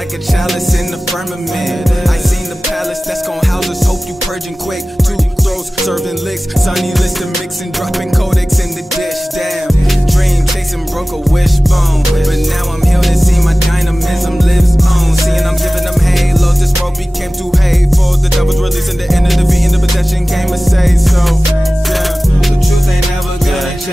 like a chalice in the firmament. I seen the palace that's gon' house us. Hope you purging quick. Two throws, serving licks. Sunny list and mixing, dropping codex in the dish. Damn, dream chasing broke a wishbone. But now I'm here to see my dynamism lives on. Seeing I'm giving them halos. This world became too hateful. The devil's releasing the end of and the possession came to say so.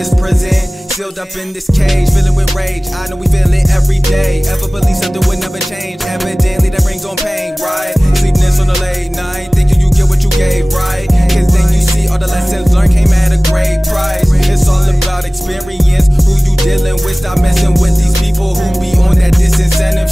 This prison. Sealed up in this cage, filling with rage. I know we feel it every day. Ever believe something would never change? Evidently, that brings on pain, right? Sleepiness on the late night, thinking you get what you gave, right? Cause then you see all the lessons learned came at a great price. It's all about experience, who you dealing with. Stop messing with these people who be on that disincentive.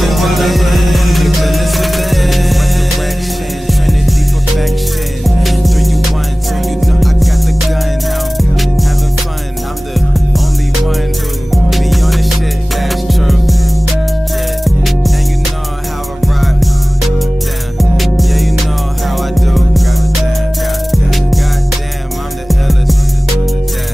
In the rain. The goodness within.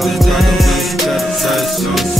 Day.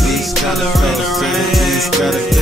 These color in the rain. I'm